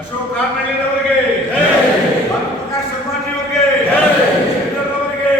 ಅಶೋಕ್ ಶರ್ಮಾಜಿ ಅವರಿಗೆ ಅವರಿಗೆ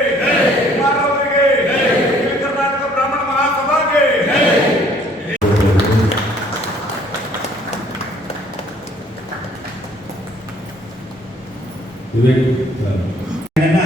ಬ್ರಾಹ್ಮಣ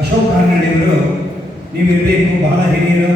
ಅಶೋಕ್ ಕಾರ್ನಾಡಿಯವರು ನೀವಿರಬೇಕು, ಬಹಳ ಹಿರಿಯರು.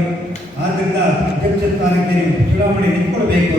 ಆದ್ದರಿಂದ ಅಧ್ಯಕ್ಷ ಸ್ಥಾನಕ್ಕೆ ನೀವು ಚುನಾವಣೆ ನಿಂತ್ಕೊಳ್ಬೇಕು.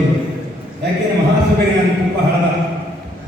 ಯಾಕೆಂದರೆ ಮಹಾಸಭೆಗೆ ನಾನು ತುಂಬ ಹಳದ.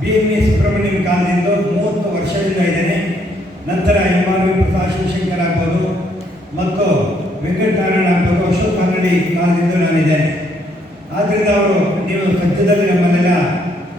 ಬಿ ಎಂ ಎ ಸುಬ್ರಹ್ಮಣ್ಯಂ ಕಾಲದಿಂದ ಮೂವತ್ತು ವರ್ಷದಿಂದ ಇದ್ದೇನೆ. ನಂತರ M R V Prasad Shivashankar ಆಗ್ಬೋದು, ಮತ್ತು ವೆಂಕಟನಾರಾಯಣ ಆಗ್ಬೋದು, ಅಶೋಕ್ ಅಂಗಡಿ ಕಾಲದಿಂದ ನಾನಿದ್ದೇನೆ. ಆದ್ದರಿಂದ ಅವರು ನೀವು ಸದ್ಯದಲ್ಲಿ ನಮ್ಮನ್ನೆಲ್ಲ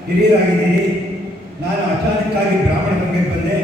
ಹಿರಿಯರಾಗಿದ್ದೀರಿ. ನಾನು ಅಚಾನಕ್ಕಾಗಿ ಬ್ರಾಹ್ಮಣ ಬಗ್ಗೆ ಬಂದೆ.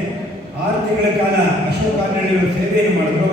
ಆರು ತಿಂಗಳ ಕಾಲ ಅಶೋಕ್ ಕಾನಡಿಯವರು ಸೇವೆಯನ್ನು ಮಾಡಿದ್ರು.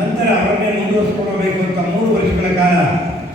ನಂತರ ಅವರನ್ನೇ ಮುಂದುವರಿಸಿಕೊಳ್ಳಬೇಕು ಅಂತ ಮೂರು ವರ್ಷಗಳ ಕಾಲ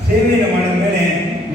ಸೇವೆಯನ್ನು ಮಾಡಿದ ಮೇಲೆ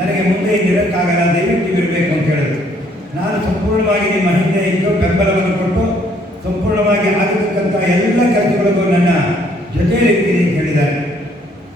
ನನಗೆ ಮುಂದೆ ಇರಕ್ಕಾಗಲ್ಲ ದಯವಿಟ್ಟು ಇರಬೇಕು ಅಂತ ಹೇಳಿದ್ರು ನಾನು ಸಂಪೂರ್ಣವಾಗಿ ನಿಮ್ಮ ಹಿಂದೆ ಇದ್ದು ಬೆಂಬಲವನ್ನು ಕೊಟ್ಟು ಆಗತಕ್ಕಂಥ ಎಲ್ಲ ಕೆಲಸಗಳಿಗೂ ನನ್ನ ಜೊತೆಯಲ್ಲಿರ್ತೀನಿ ಅಂತ ಹೇಳಿದ್ದಾರೆ.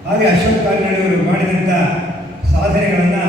ಹಾಗೆ ಅಶೋಕ್ ಕಾಲ್ನಡಿಯವರು ಮಾಡಿದಂಥ ಸಾಧನೆಗಳನ್ನು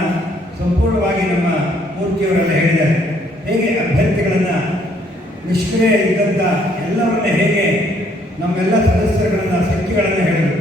ಸಂಪೂರ್ಣವಾಗಿ ನಮ್ಮ ಮೂರ್ತಿಯವರೆಲ್ಲ ಹೇಳಿದ್ದಾರೆ. ಹೇಗೆ ಅಭ್ಯರ್ಥಿಗಳನ್ನು ನಿಷ್ಕ್ರಿಯ ಇದ್ದಂಥ ಎಲ್ಲವನ್ನ ಹೇಗೆ ನಮ್ಮೆಲ್ಲ ಸದಸ್ಯರುಗಳನ್ನು ಸಂಖ್ಯೆಗಳನ್ನು ಹೇಳಿದರು.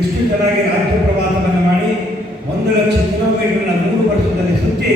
ಎಷ್ಟು ಚೆನ್ನಾಗಿ ರಾಜ್ಯ ಪ್ರವಾಸವನ್ನು ಮಾಡಿ ಒಂದು ಲಕ್ಷ ಕಿಲೋಮೀಟರ್ನ ಮೂರು ವರ್ಷದಲ್ಲಿ ಸುತ್ತಿ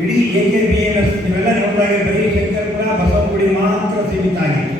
ಇಡೀ ಎ ಕೆ ಬಿ ಎಸ್ ನೀವೆಲ್ಲ ನೋಡಿದಾಗ ಬರೀ ಶಂಕರ್ಪುರ ಬಸವಗುಡಿ ಮಾತ್ರ ಸೀಮಿತ ಆಗಿದೆ.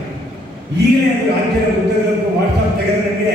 ಈಗಲೇ ಅದು ರಾಜ್ಯದ ಉದ್ಯೋಗಗಳನ್ನು ವಾಟ್ಸಪ್ ತೆಗೆದ ನನಗೆ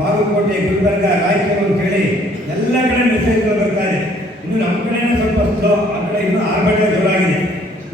ಬಾಗಲಕೋಟೆ, ಗುಲ್ಬರ್ಗ, ರಾಯಚೂರು ಅಂತ ಹೇಳಿ ಎಲ್ಲ ಕಡೆ ಮೆಸೇಜ್ಗಳು ಬರ್ತಾ ಇನ್ನು ನಮ್ಮ ಕಡೆನೇ ಸ್ವಲ್ಪ ಸ್ಲೋ ಆ ಕಡೆ ಇನ್ನೂ ಆರ್ಭಟ ಜೋರಾಗಿದೆ.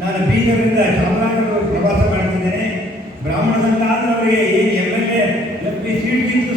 ನಾನು ಬೀದರಿಂದ ಚಾಮರಾಜನಗರ ಪ್ರವಾಸ ಮಾಡ್ತಿದ್ದೇನೆ. ಬ್ರಾಹ್ಮಣ ಸಂಘ ಆದ್ರೆ ಅವರಿಗೆ ಏನು M L A M P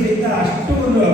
ಸಹಿತ ಅಷ್ಟು ಒಂದು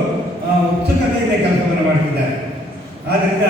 ಉತ್ಸುಕತೆಯಿಂದ ಕೆಲಸವನ್ನು ಮಾಡ್ತಿದ್ದಾರೆ. ಆದ್ದರಿಂದ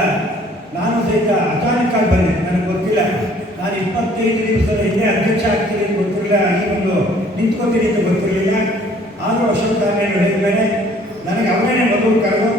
ನಾನು ಸಹಿತ ಅಚಾನಕ್ಕಾಗಿ ಬಂದೆ. ನನಗೆ ಗೊತ್ತಿಲ್ಲ. ನಾನು ಇಪ್ಪತ್ತೈದು ದಿವಸದ ಹಿಂದೆ ಅಧ್ಯಕ್ಷ ಆಗ್ತೀನಿ ಅಂತ ಗೊತ್ತಿರಲಿಲ್ಲ. ಈ ಒಂದು ನಿಂತ್ಕೋತೀನಿ ಅಂತ ಗೊತ್ತಿರಲಿಲ್ಲ. ಆದರೂ ಅಶೋಕ್ ಕಾರಣಗಳು ಹೇಳಿದ್ಮೇಲೆ ನನಗೆ ಅವರೇನೆ ಮೊದಲು ಕರೆದು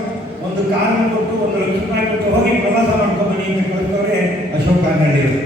ಒಂದು ಕಾರನ್ನು ಕೊಟ್ಟು, ಒಂದು ಲಕ್ಷ ರೂಪಾಯಿ ಕೊಟ್ಟು ಹೋಗಿ ಪ್ರವಾಸ ಮಾಡ್ಕೊಂಬನ್ನಿ ಅಂತ ಕೇಳ್ತವ್ರೆ ಅಶೋಕ್ ಕಾರಣಗಳು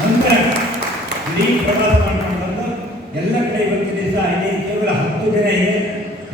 ನಂತರ ಇಡೀ ಪ್ರವಾಸ ಮಾಡ್ಕೊಂಡು ಎಲ್ಲ ಕಡೆ ಇವತ್ತಿನ ದಿವಸ ಇದೆ ಕೇವಲ ಹತ್ತು ದಿನ ಇದೆ.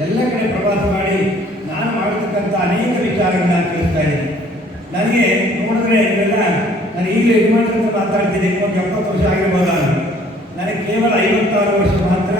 ಎಲ್ಲ ಕಡೆ ಪ್ರವಾಸ ಮಾಡಿ ನಾನು ಮಾಡತಕ್ಕಂಥ ಅನೇಕ ವಿಚಾರಗಳನ್ನ ತಿಳಿಸ್ತಾ ಇದ್ದೀನಿ. ನನಗೆ ನೋಡಿದ್ರೆ ಇವೆಲ್ಲ ನಾನು ಈಗಲೇ ಯಜಮಾನ್ರಂತ ಮಾತಾಡ್ತೀನಿ ಒಂದು ಎಪ್ಪತ್ತು ವರ್ಷ ಆಗಿರ್ಬೋದ ನನಗೆ ಕೇವಲ ಐವತ್ತಾರು ವರ್ಷ ಮಾತ್ರ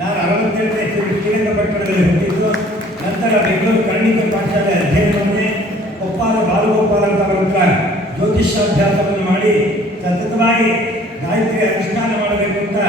ನಾನು ಅರವತ್ತೆರಡನೇ ಶ್ರೀರಂಗಪಟ್ಟಣದಲ್ಲಿ ಹುಟ್ಟಿದ್ದು. ನಂತರ ಬೆಂಗಳೂರು ಕರ್ಣಿಕ ಪಾಠಶಾಲೆ ಅಧ್ಯಯನ ಮಾಡಿ ಕೊಪ್ಪಾಲ ಬಾಲಗೋಪಾಲ ಅಂತ ಅವರ ಜ್ಯೋತಿಷ್ಯಾಭ್ಯಾಸವನ್ನು ಮಾಡಿ ಸತತವಾಗಿ ಗಾಯತ್ರಿ ಅನುಷ್ಠಾನ ಮಾಡಬೇಕು ಅಂತ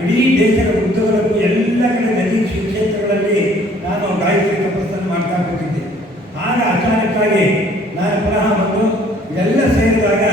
ಇಡೀ ದೇಶದ ಉದ್ದಗಲಕ್ಕೂ ಎಲ್ಲ ಕಡೆ ನದಿ ಕ್ಷೇತ್ರಗಳಲ್ಲಿ ನಾನು ಗಾಯತ್ರಿ ತಪಸ್ಸನ್ನು ಮಾಡ್ತಾ ಹೋಗಿದ್ದೆ ಆಗ ಅಚಾನಕ್ಕಾಗಿ ನಾನು ಪುನಃ ಬಂದು ಎಲ್ಲ ಸೇರಿದಾಗ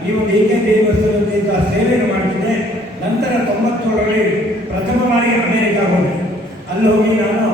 ಈ ಒಂದು ಏಕೆಂದ್ರೆ ಸೇವೆಯನ್ನು ಮಾಡ್ತೀನಿ ತೊಂಬತ್ತೇಳರಲ್ಲಿ ಪ್ರಥಮ ಬಾರಿ ಅಮೆರಿಕ ಹೋದೆ ಅಲ್ಲಿ ಹೋಗಿ ನಾನು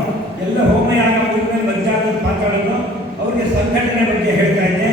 ಎಲ್ಲ ಹೋಮಯಾನ ಮುಗಿದ ಮಧ್ಯಾಹ್ನದ ಮಾತಾಡೋದು ಅವರಿಗೆ ಸಂಘಟನೆ ಬಗ್ಗೆ ಹೇಳ್ತಾ ಇದ್ದೆ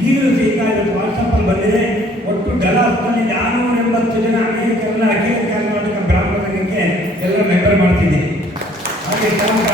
ಈಗಲೂ ಸಹಿತ ಇವತ್ತು ವಾಟ್ಸಪ್ಪಲ್ಲಿ ಬಂದಿದೆ ಒಟ್ಟು ಡಲಾಸ್ನಲ್ಲಿ ನಾನ್ನೂರ ಎಂಬತ್ತು ಜನ ಅನೇಕರನ್ನ ಅಖಿಲ ಕರ್ನಾಟಕ ಬ್ರಾಹ್ಮಣ ಸಂಘಕ್ಕೆ ಎಲ್ಲ ಮೆಂಬರ್ ಮಾಡ್ತಿದ್ದೀನಿ ಹಾಗೆ ಟಾಂಗ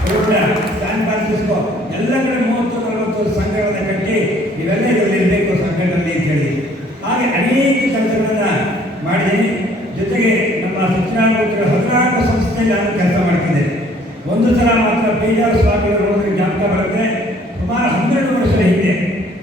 ಫ್ಲೋರಿಡಾ ಸ್ಯಾನ್ ಫ್ರಾನ್ಸಿಸ್ಕೋ ಎಲ್ಲ ಕಡೆ ಮೂವತ್ತು ನಲವತ್ತು ಸಂಘಗಳನ್ನ ಕಟ್ಟಿ ಇವೆಲ್ಲ ಇದರಲ್ಲಿ ಇರಬೇಕು ಸಂಘಟನೆ ಅಂತ ಹೇಳಿ ಹಾಗೆ ಅನೇಕ ಕೆಲಸಗಳನ್ನ ಮಾಡಿದ್ದೀನಿ ಜೊತೆಗೆ ನಮ್ಮ ಸತ್ಯನಾರಾಯಣ ಹದಿನಾಲ್ಕು ಸಂಸ್ಥೆಯಲ್ಲಿ ನಾನು ಕೆಲಸ ಮಾಡ್ತಿದ್ದೆ ಒಂದು ಸಲ ಮಾತ್ರ ಪೇಜಾರ ಸ್ವಾಮಿಗಳು ನೋಡಿದ್ರೆ ಜ್ಞಾಪಕ ಬರುತ್ತೆ. ಸುಮಾರು ಹನ್ನೆರಡು ವರ್ಷದ ಹಿಂದೆ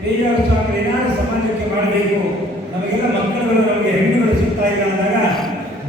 ಪೇಜಾರ ಸ್ವಾಮಿ ಏನಾದರೂ ಸಮಾಜಕ್ಕೆ ಮಾಡಬೇಕು. ನಮಗೆಲ್ಲ ಮಕ್ಕಳುಗಳು ನಮಗೆ ಹೆಣ್ಣುಗಳು ಸಿಗ್ತಾ ಇಲ್ಲ ಅಂದಾಗ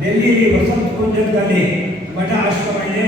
ಡೆಲ್ಲಿಯಲ್ಲಿ ವಸಂತ ಕುಂಜದಲ್ಲಿ ಮಠ ಆಶ್ರಮ ಇದೆ.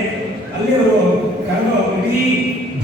ಅಲ್ಲಿ ಅವರು ಕರೆದು ಇಡೀ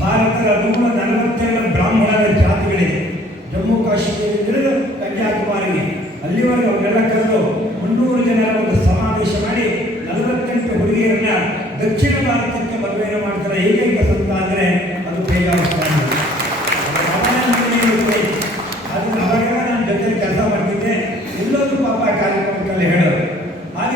ಭಾರತದ ನೂರ ನಲವತ್ತೆರಡು ಬ್ರಾಹ್ಮಣರ ಜಾತಿಗಳಿದೆ. ಜಮ್ಮು ಕಾಶ್ಮೀರದಿಂದ ಕನ್ಯಾಕುಮಾರಿಗೆ. ಅಲ್ಲಿವರೆಗೆ ಅವರೆಲ್ಲ ಕರೆದು ಮುನ್ನೂರು ಜನರ ಒಂದು ಸಮಾವೇಶ ಮಾಡಿ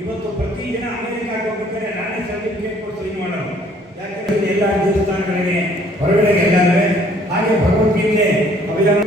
ಇವತ್ತು ಪ್ರತಿ ದಿನ ಅಮೆರಿಕಾಗೆ ಹೋಗ್ಬೇಕಾದ್ರೆ ನಾನೇ ಸರ್ಟಿಫಿಕೇಟ್ ಕೊಟ್ಟು ಸೈನ್ ಮಾಡೋದು. ಯಾಕಂದ್ರೆ ಎಲ್ಲ ದೇವಸ್ಥಾನಗಳಿಗೆ ಹೊರಗಡೆ ಎಲ್ಲಾದ್ರೆ ಹಾಗೆ ಭಗವದ್ಗೀತೆ ಅಭಿಯಾನ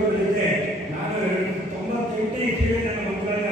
ನಾನು ನನ್ನ ಮಕ್ಕಳನ್ನ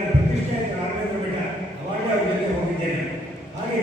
ಹೋಗಿದ್ದೇನೆ ಹಾಗೆ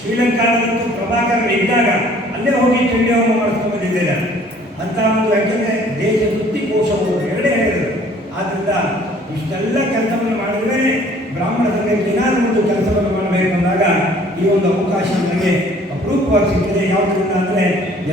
ಶ್ರೀಲಂಕಾದಲ್ಲಂತೂ ಪ್ರಭಾಕರ್ ಇದ್ದಾಗ ಅಲ್ಲೇ ಹೋಗಿ ಚಂಡಿ ಮಾಡಿಸ್ಕೊಂಡು ಬಂದಿದ್ದೆ ನಾನು. ಅಂತ ಒಂದು ಯಾಕೆಂದ್ರೆ ದೇಶ ಸುದ್ದಿ ಕೋಶ ಎರಡೇ ಹೇಳಿದ್ರು ಇಷ್ಟೆಲ್ಲ ಕೆಲಸವನ್ನು ಮಾಡಿದ್ರೆ ಬ್ರಾಹ್ಮಣ ಸಂಘಕ್ಕೆ ಏನಾದರೂ ಒಂದು ಕೆಲಸವನ್ನು ಮಾಡಬೇಕು ಅಂದಾಗ ಈ ಒಂದು ಅವಕಾಶ ನನಗೆ ಅಪರೂಪವಾಗಿ ಸಿಗ್ತದೆ ಯಾವುದರಿಂದ ಅಂದರೆ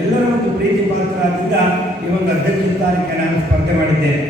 ಎಲ್ಲರ ಒಂದು ಪ್ರೀತಿ ಪಾತ್ರರಾದ್ರಿಂದ ಈ ಒಂದು ಅಧ್ಯಕ್ಷ ಸ್ಥಾನಕ್ಕೆ ನಾನು ಸ್ಪರ್ಧೆ ಮಾಡಿದ್ದೇನೆ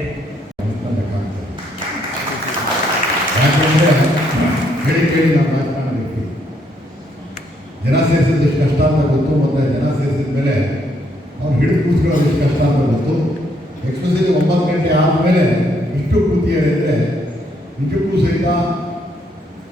ಜನ ಸೇರಿಸಿದ ಎಷ್ಟು ಕಷ್ಟ ಅಂತ ಗೊತ್ತು, ಮತ್ತು ಜನ ಸೇರಿಸಿದ ಮೇಲೆ ಅವ್ರು ಹಿಡಿದು ಕೂತ್ಕೊಳ್ಳೋದು ಕಷ್ಟ ಅಂತ ಗೊತ್ತು. ಎಕ್ಸ್ಪೆಷಲಿ ಒಂಬತ್ತು ಗಂಟೆ ಆದಮೇಲೆ ಇಷ್ಟು ಕೃತಿ ಹೇಳಿದ್ರೆ ನಿಜಕ್ಕೂ ಸಹಿತ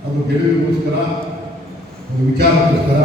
ಅದು ಗೆಲುವಿಗೋಸ್ಕರ, ಒಂದು ವಿಚಾರಕ್ಕೋಸ್ಕರ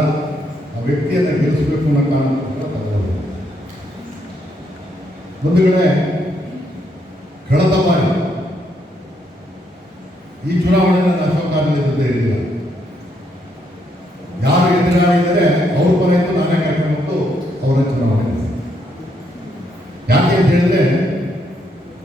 ಆ ವ್ಯಕ್ತಿಯನ್ನು ಗೆಲ್ಲಿಸಬೇಕು ಅನ್ನೋ ಕಾರಣಕ್ಕೋಸ್ಕರ ತಗೊಂಡು ಒಂದು ಕಡೆ ಕಳೆದ ಬಾರಿ ಈ ಚುನಾವಣೆಯನ್ನು ಅಶೋಕ ಆಡಳಿತದ ಇರಲಿಲ್ಲ ಯಾರು ಎದುರಾಗಿದ್ದಾರೆ ಅವ್ರ ಪರವಾಗಿ ನಾನೇ ಕರ್ಕೊಂಡು ಅವರ ಚುನಾವಣೆ ನಡೆಸಿದೆ. ಯಾಕೆ ಅಂತ ಹೇಳಿದ್ರೆ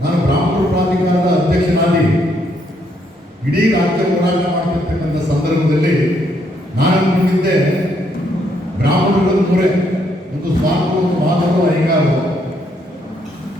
ನಾನು ಬ್ರಾಹ್ಮಣ ಪ್ರಾಧಿಕಾರದ ಅಧ್ಯಕ್ಷನಾಗಿ ಇಡೀ ರಾಜ್ಯ ಹೋರಾಟ ಮಾಡ್ತಿರ್ತಕ್ಕಂಥ ಸಂದರ್ಭದಲ್ಲಿ ನಾನು ಅನ್ಕೊಂಡಿದ್ದೆ ಬ್ರಾಹ್ಮಣರ ಮೂರೆ ಒಂದು ಸ್ವಾರ್ಥ ಒಂದು ಮಾಧವರು ಅಯ್ಯಂಗಾರು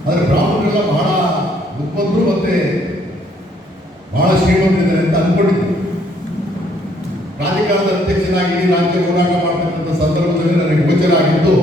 ಆದರೆ ಬ್ರಾಹ್ಮಣರೆಲ್ಲ ಬಹಳ ಮುಪ್ಪಂದರು ಮತ್ತೆ ಬಹಳ ಶ್ರೀಮಂತರಿದ್ದಾರೆ ಅಂತ ಅನ್ಕೊಂಡಿದ್ದೆ ಪ್ರಾಧಿಕಾರದ ಅಧ್ಯಕ್ಷನಾಗಿ ಇಡೀ ರಾಜ್ಯ ಹೋರಾಟ ಮಾಡ್ತಕ್ಕಂಥ ಸಂದರ್ಭದಲ್ಲಿ ನನಗೆ ಗೋಚರ ಆಗಿದ್ದು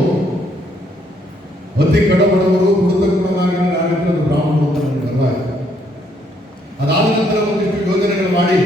ಅತಿ ಕಡಬಡವರು ಮೃತಕರಾಗಿ ಆಗಿರೋದು ಬ್ರಾಹ್ಮಣರು ಅಂತ ನನಗೆ ಬರಲಾಯಿತು ಅದಾದ ನಂತರ ಒಂದಿಷ್ಟು ಯೋಜನೆಗಳು ಮಾಡಿ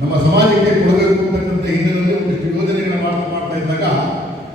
ನಮ್ಮ ಸಮಾಜಕ್ಕೆ ಕೊಡಬೇಕು ಅಂತಕ್ಕಂಥ ಹಿನ್ನೆಲೆಯಲ್ಲಿ ಒಂದಿಷ್ಟು ಯೋಜನೆಗಳನ್ನು ಮಾಡ್ತಾ ಮಾಡ್ತಾ ಇದ್ದಾಗ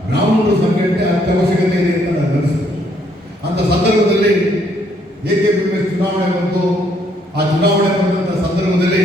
ಬ್ರಾಹ್ಮಣರು ಸಂಘಟನೆ ಅತ್ಯವಶ್ಯಕತೆ ಇದೆ ಅಂತ ನಾನು ಅನಿಸಿತು. ಅಂತ ಸಂದರ್ಭದಲ್ಲಿ ಎ ಕೆ ಪಿ ಎಸ್ ಚುನಾವಣೆ ಬಂತು. ಆ ಚುನಾವಣೆ ಬಂದಂಥ ಸಂದರ್ಭದಲ್ಲಿ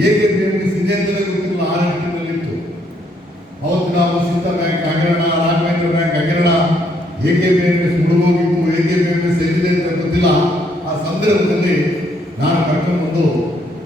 ಎ ಕೆ ಪಿ ಎಸ್ ಇದೆ ಎಕೆ ಬೇರೆ ಮುಳುಗೋಗಿತ್ತು ಎಕೆ ಬೇರೆ ಸೇರಿದೆ ಅಂತ ಗೊತ್ತಿಲ್ಲ. ಆ ಸಂದರ್ಭದಲ್ಲಿ ನಾನು ಕರ್ಕೊಂಡ್ಬಂದು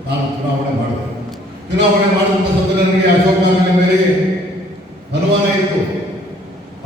ನಾನು ಚುನಾವಣೆ ಮಾಡಿದೆ. ಚುನಾವಣೆ ಮಾಡಿದಂಥ ಸಂದರ್ಭದಲ್ಲಿ ಅಶೋಕ್ ನಾರಾಯಣ ಮೇಲೆ ಅನುಮಾನ ಇತ್ತು.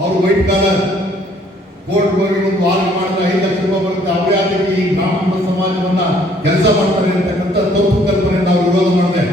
ಅವರು ವೈಟ್ ಕಾಲರ್ ಕೋರ್ಟ್ ಹೋಗಿ ಒಂದು ವಾದ ಮಾಡಿದ್ರೆ ಐದು ಲಕ್ಷ ರೂಪಾಯಿ ಬರುತ್ತೆ. ಅವರೇ ಅದಕ್ಕೆ ಈ ಬ್ರಾಹ್ಮಣ ಸಮಾಜವನ್ನ ಕೆಲಸ ಮಾಡ್ತಾರೆ ಅಂತಕ್ಕಂಥ ತಪ್ಪು ಕಲ್ಪನೆಯಿಂದ ನಾವು ವಿರೋಧ ಮಾಡಿದೆ.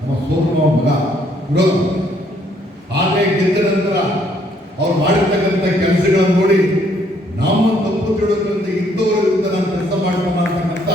ನಮ್ಮ ಸೋದರ ಮಗ, ವಿರೋಧ ಮಾಡಿದೆ. ಆದರೆ ಗೆದ್ದ ನಂತರ ಅವ್ರು ಮಾಡಿರ್ತಕ್ಕಂಥ ಕೆಲಸಗಳನ್ನು ನೋಡಿ ನಮ್ಮ ತಪ್ಪು ತಿಳುವಳಿಕೆ ಇದ್ದವರ ವಿರುದ್ಧ ನಾನು ಕೆಲಸ ಮಾಡ್ತಾನ ಅಂತಕ್ಕಂಥ.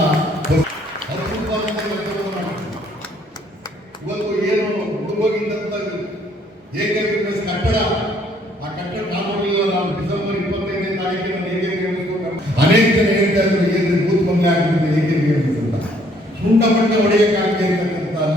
ಇವತ್ತು ಏನು ಮುಳುಗೋಗಿದ್ದಂಥ ಏಕೆ ಕಟ್ಟಡ, ಆ ಕಟ್ಟಡ ನಾನು ನಾನು ಡಿಸೆಂಬರ್ ಇಪ್ಪತ್ತೈದನೇ ತಾರೀಕಿನ ಏಕೆ ಅನೇಕ ಜನ ಹೇಳ್ತಾ ಇದ್ರು ಏನ್ರಿ ಬೂತ್ ಬಂಗ್ಲೆ ಆಗ್ಬಿಟ್ಟಿದೆ, ಏಕೆ ಅಂತ. ಸುಂಡ ಮಟ್ಟ ಹೊಡೆಯಕ್ಕಾಗದೆ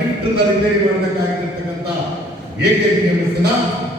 ಲಿಫ್ಟ್ ರಿಪೇರಿ ಮಾಡಬೇಕಾಗಿರ್ತಕ್ಕಂಥ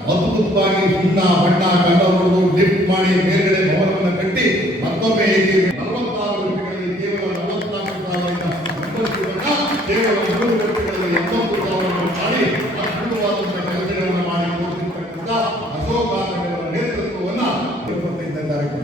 ಅದ್ಭುತವಾಗಿ ಸುಣ್ಣ, ಬಣ್ಣ ಕಲ್ಲ ಹೊಡೆದು ಲಿಫ್ಟ್ ಮಾಡಿ ಮೇಲ್ಗಡೆ ಭವನವನ್ನು ಕಟ್ಟಿ ಮತ್ತೊಮ್ಮೆ ಸಾವಿರವನ್ನು ಮಾಡಿ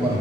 ಮಾಡಿ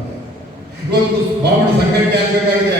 ಇವತ್ತು ಭಾವಣ ಸಂಘಟನೆ ಆಗಬೇಕಾಗಿದೆ.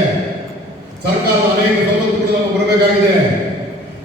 ಸರ್ಕಾರದ ಅನೇಕ ಸವಲತ್ತುಗಳು ಬರಬೇಕಾಗಿದೆ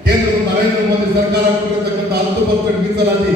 ಕೇಂದ್ರ ನರೇಂದ್ರ ಮೋದಿ ಸರ್ಕಾರ ಕೊಟ್ಟಿರ್ತಕ್ಕಂಥ ಹತ್ತು ಪರ್ಸೆಂಟ್ ಮೀಸಲಾತಿ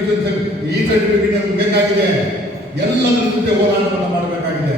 ಎಕನಾಮಿಕಲಿ ಈ ಸರ್ಟಿಫಿಕೇಟ್ ನಮಗೆ ಬೇಕಾಗಿದೆ. ಎಲ್ಲದರ ಜೊತೆ ಹೋರಾಟವನ್ನು ಮಾಡಬೇಕಾಗಿದೆ.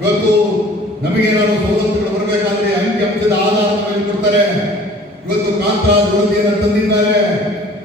ಇವತ್ತು ನಮಗೇನಾದ್ರು ಸವಲತ್ತುಗಳು ಬರಬೇಕಾದ್ರೆ ಅಂಕಿ ಅಂಶದ ಆಧಾರದ ಮೇಲೆ ಕೊಡ್ತಾರೆ. ಇವತ್ತು ಕಾಂತ್ರಾ ವರದಿಯನ್ನು ತಂದಿದ್ದಾರೆ.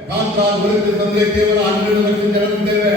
ಕಾಂತರಾಜ್ ವರದಿ ತಂದ್ರೆ ಕೇವಲ ಹನ್ನೆರಡು ಲಕ್ಷ ಜನ ಇದ್ದೇವೆ.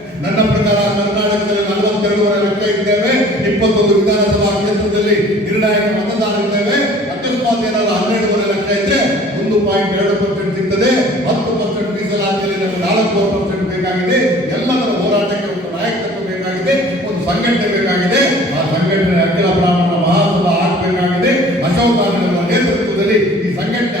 ನನ್ನ ಪ್ರಕಾರ ಕರ್ನಾಟಕದಲ್ಲಿ ನಲವತ್ತೆರಡೂವರೆ ಲಕ್ಷ ಇದ್ದೇವೆ. ಇಪ್ಪತ್ತೊಂದು ವಿಧಾನಸಭಾ ಕ್ಷೇತ್ರದಲ್ಲಿ ನಿರ್ಣಾಯಕ ಮತದಾನ ಇದ್ದೇವೆ ಅಕಸ್ಮಾತ್ ಏನಾದ್ರು ಹನ್ನೆರಡೂವರೆ ಲಕ್ಷ ಇದ್ರೆ ಒಂದು ಪಾಯಿಂಟ್ ಎರಡು ಪರ್ಸೆಂಟ್ ಸಿಗ್ತದೆ ಹತ್ತು ಪರ್ಸೆಂಟ್ ಮೀಸಲಾತಿಯಲ್ಲಿ ನಮಗೆ ನಾಲ್ಕು ಪರ್ಸೆಂಟ್ ಬೇಕಾಗಿದೆ ಎಲ್ಲದರ ಹೋರಾಟಕ್ಕೆ ಒಂದು ನಾಯಕತ್ವ ಬೇಕಾಗಿದೆ ಒಂದು ಸಂಘಟನೆ ಬೇಕಾಗಿದೆ ಆ ಸಂಘಟನೆ ಅಖಿಲ ಬ್ರಾಹ್ಮಣ ಮಹಾಸಭಾ ಆಗಬೇಕಾಗಿದೆ ಅಶೋಕ್ ಗಾಂಧಿಯವರ ನೇತೃತ್ವದಲ್ಲಿ ಈ ಸಂಘಟನೆ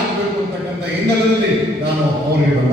ಆಗಬೇಕು ಅಂತಕ್ಕಂಥ ಹಿನ್ನೆಲೆಯಲ್ಲಿ ನಾನು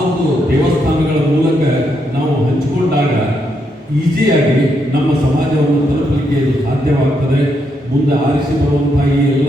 ಒಂದು ದೇವಸ್ಥಾನಗಳ ಮೂಲಕ ನಾವು ಹಂಚಿಕೊಂಡಾಗ ಈಸಿಯಾಗಿ ನಮ್ಮ ಸಮಾಜವನ್ನು ತಲುಪಲಿಕ್ಕೆ ಸಾಧ್ಯವಾಗ್ತದೆ. ಮುಂದೆ ಆರಿಸಿ ಬರುವಂತಹ ಈ ಎಲ್ಲ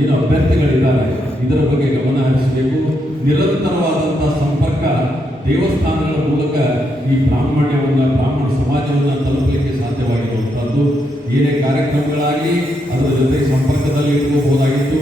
ಏನು ಅಭ್ಯರ್ಥಿಗಳಿದ್ದಾರೆ, ಇದರ ಬಗ್ಗೆ ಗಮನ ಹರಿಸಬೇಕು. ನಿರಂತರವಾದಂಥ ಸಂಪರ್ಕ ದೇವಸ್ಥಾನಗಳ ಮೂಲಕ ಈ ಬ್ರಾಹ್ಮಣ್ಯವನ್ನು, ಬ್ರಾಹ್ಮಣ ಸಮಾಜವನ್ನು ತಲುಪಲಿಕ್ಕೆ ಸಾಧ್ಯವಾಗಿರುವಂಥದ್ದು ಏನೇ ಕಾರ್ಯಕ್ರಮಗಳಾಗಿ ಅದರ ಜೊತೆ ಸಂಪರ್ಕದಲ್ಲಿ ಇಟ್ಕೋಬಹುದಾಗಿತ್ತು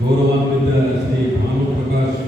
ಗೌರವಾನ್ವಿತ ಶ್ರೀ ಭಾನು ಪ್ರಕಾಶ್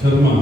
ಶರ್ಮಾ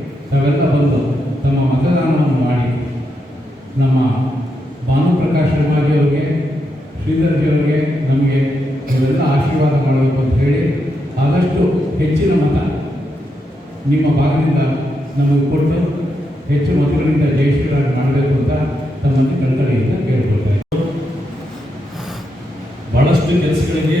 ಬಹಳಷ್ಟು ಕೆಲಸಗಳಿಗೆ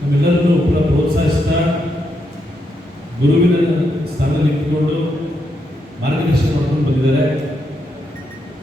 ನಮ್ಮೆಲ್ಲರನ್ನೂ ಕೂಡ ಪ್ರೋತ್ಸಾಹಿಸ್ತಾ ಗುರುವಿನ ಸ್ಥಾನದಲ್ಲಿ ಇಟ್ಟುಕೊಂಡು ಮಾರ್ಗದರ್ಶನ ಮಾಡ್ಕೊಂಡು ಬಂದಿದ್ದಾರೆ.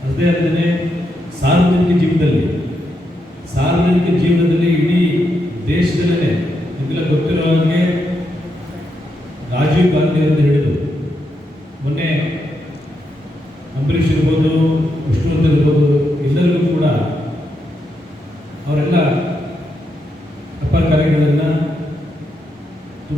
ಅದೇ ಅಲ್ಲದೆ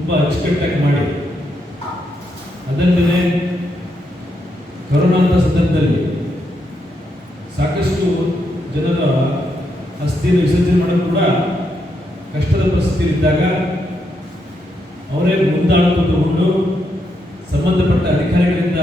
ತುಂಬ ಅಚ್ಚುಕಟ್ಟಾಗಿ ಮಾಡಿ. ಅದಲ್ಲದೆ ಕರೋನಾದ ಸಂದರ್ಭದಲ್ಲಿ ಸಾಕಷ್ಟು ಜನರ ಅಸ್ಥಿಯನ್ನು ವಿಸರ್ಜನೆ ಮಾಡೋದು ಕೂಡ ಕಷ್ಟದ ಪರಿಸ್ಥಿತಿ ಇದ್ದಾಗ ಅವರೇ ಮುಂದಾಳತ್ವ ತಗೊಂಡು ಸಂಬಂಧಪಟ್ಟ ಅಧಿಕಾರಿಗಳಿಂದ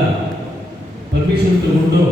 ಪರ್ಮಿಷನ್ ತಗೊಂಡು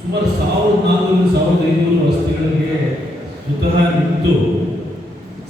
ಸುಮಾರು ಸಾವಿರದ ನಾನ್ನೂರು ಸಾವಿರದ ಐನೂರು ವಸತಿಗಳಿಗೆ ಸ್ವತಃ ನಿಂತು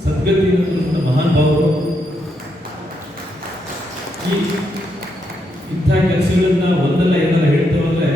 ಸದ್ಗತಿಯಿಂದ ಮಹಾನ್ ಭಾವರು. ಇಂಥ ಕೆಲಸಗಳನ್ನ ಒಂದಲ್ಲ ಏನಲ್ಲ ಹೇಳ್ತಾ ಹೋದ್ರೆ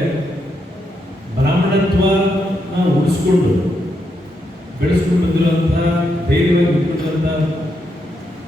ಬ್ರಾಹ್ಮಣತ್ವನ ಉಳಿಸ್ಕೊಂಡು ಬೆಳೆಸ್ಕೊಂಡು ಬಂದಿರುವಂಥ ಧೈರ್ಯವಾಗಿ ನಿಂತ್ಕೊಂಡಿರುವಂಥ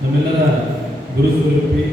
ನಮ್ಮೆಲ್ಲರ ಗುರು ಸ್ವರೂಪಿ.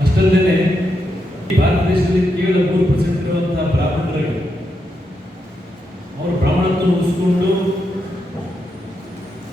ಅಷ್ಟಲ್ಲದೆ ಭಾರತ ದೇಶದಲ್ಲಿ ಕೇವಲ ಮೂರು ಪರ್ಸೆಂಟ್ ಇರುವಂತಹ ಬ್ರಾಹ್ಮಣರಿಗೆ ಅವರು ಬ್ರಾಹ್ಮಣತ್ವ ಉಳಿಸ್ಕೊಂಡು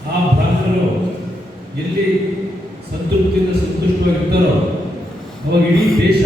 ಆ ಬ್ರಾಹ್ಮಣರು ಎಲ್ಲಿ ಸಂತೃಪ್ತಿಯಿಂದ ಸಂತುಷ್ಟವಾಗಿರ್ತಾರೋ ಅವಾಗ ಇಡೀ ದೇಶ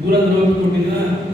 ನೂರ ನಲವತ್ತು ಸಂತೋಷವಾಗಿ